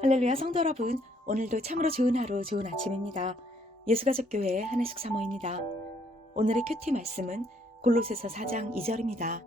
할렐루야 성도 여러분, 오늘도 참으로 좋은 하루, 좋은 아침입니다. 예수가족 교회 한혜숙 사모입니다. 오늘의 큐티 말씀은 골로새서 4장 2절입니다.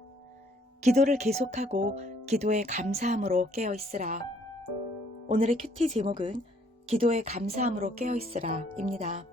기도를 계속하고 기도에 감사함으로 깨어 있으라. 오늘의 큐티 제목은 기도에 감사함으로 깨어 있으라입니다.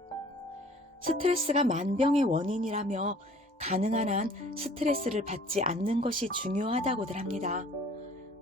스트레스가 만병의 원인이라며 가능한 한 스트레스를 받지 않는 것이 중요하다고들 합니다.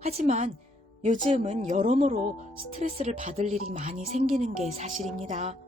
하지만 요즘은 여러모로 스트레스를 받을 일이 많이 생기는 게 사실입니다.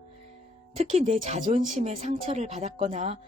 특히 내 자존심에 상처를 받았거나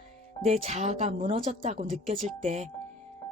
내 자아가 무너졌다고 느껴질 때,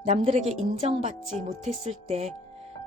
남들에게 인정받지 못했을 때,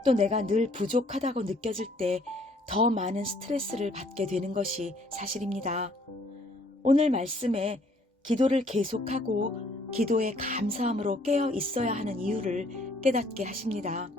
또 내가 늘 부족하다고 느껴질 때 더 많은 스트레스를 받게 되는 것이 사실입니다. 오늘 말씀에 기도를 계속하고 기도에 감사함으로 깨어 있어야 하는 이유를 깨닫게 하십니다.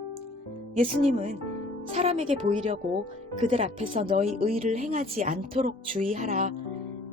예수님은 사람에게 보이려고 그들 앞에서 너희 의를 행하지 않도록 주의하라.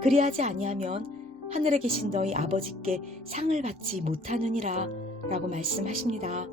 그리하지 아니하면 하늘에 계신 너희 아버지께 상을 받지 못하느니라 라고 말씀하십니다.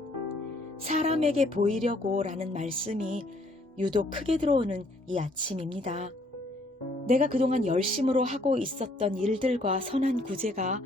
사람에게 보이려고 라는 말씀이 유독 크게 들어오는 이 아침입니다. 내가 그동안 열심으로 하고 있었던 일들과 선한 구제가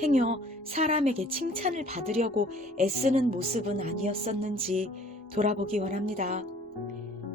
행여 사람에게 칭찬을 받으려고 애쓰는 모습은 아니었었는지 돌아보기 원합니다.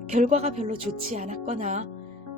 결과가 별로 좋지 않았거나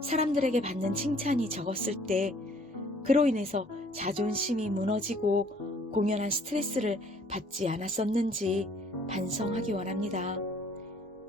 사람들에게 받는 칭찬이 적었을 때 그로 인해서 자존심이 무너지고 공연한 스트레스를 받지 않았었는지 반성하기 원합니다.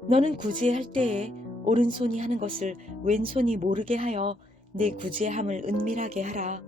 너는 구제할 때에 오른손이 하는 것을 왼손이 모르게 하여 내 구제함을 은밀하게 하라.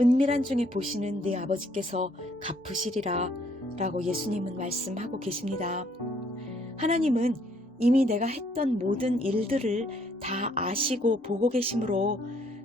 은밀한 중에 보시는 내 아버지께서 갚으시리라. 라고 예수님은 말씀하고 계십니다. 하나님은 이미 내가 했던 모든 일들을 다 아시고 보고 계시므로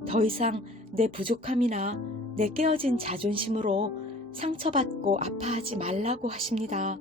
더 이상 내 부족함이나 내 깨어진 자존심으로 상처받고 아파하지 말라고 하십니다.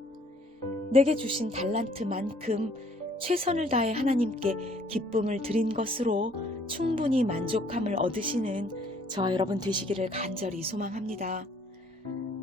내게 주신 달란트만큼 최선을 다해 하나님께 기쁨을 드린 것으로 충분히 만족함을 얻으시는 저와 여러분 되시기를 간절히 소망합니다.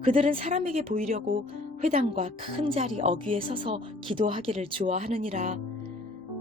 그들은 사람에게 보이려고 회당과 큰 자리 어귀에 서서 기도하기를 좋아하느니라.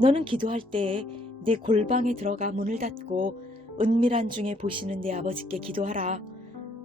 너는 기도할 때에 내 골방에 들어가 문을 닫고 은밀한 중에 보시는 내 아버지께 기도하라.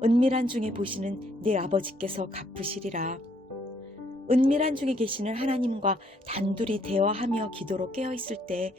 은밀한 중에 보시는 내 아버지께서 갚으시리라. 은밀한 중에 계시는 하나님과 단둘이 대화하며 기도로 깨어 있을 때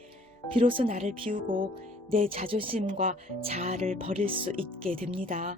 비로소 나를 비우고 내 자존심과 자아를 버릴 수 있게 됩니다.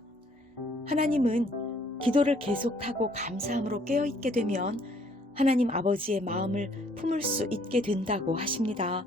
하나님은 기도를 계속하고 감사함으로 깨어 있게 되면 하나님 아버지의 마음을 품을 수 있게 된다고 하십니다.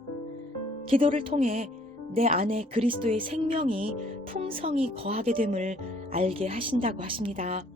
기도를 통해 내 안에 그리스도의 생명이 풍성히 거하게 됨을 알게 하신다고 하십니다.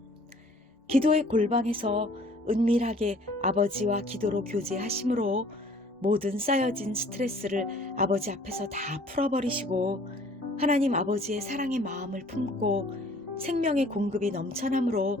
기도의 골방에서 은밀하게 아버지와 기도로 교제하심으로 모든 쌓여진 스트레스를 아버지 앞에서 다 풀어버리시고 하나님 아버지의 사랑의 마음을 품고 생명의 공급이 넘쳐남으로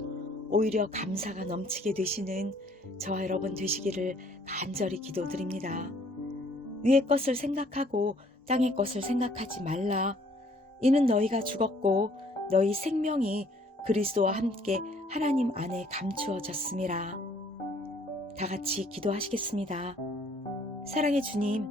오히려 감사가 넘치게 되시는 저와 여러분 되시기를 간절히 기도드립니다. 위의 것을 생각하고 땅의 것을 생각하지 말라. 이는 너희가 죽었고 너희 생명이 그리스도와 함께 하나님 안에 감추어졌습니다. 다 같이 기도하시겠습니다. 사랑의 주님,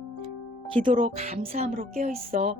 기도로 감사함으로 깨어있어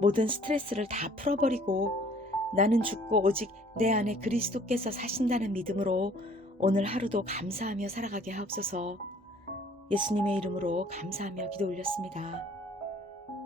모든 스트레스를 다 풀어버리고 나는 죽고 오직 내 안에 그리스도께서 사신다는 믿음으로 오늘 하루도 감사하며 살아가게 하옵소서 예수님의 이름으로 감사하며 기도 올렸습니다.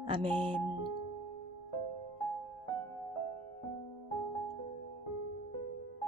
아멘.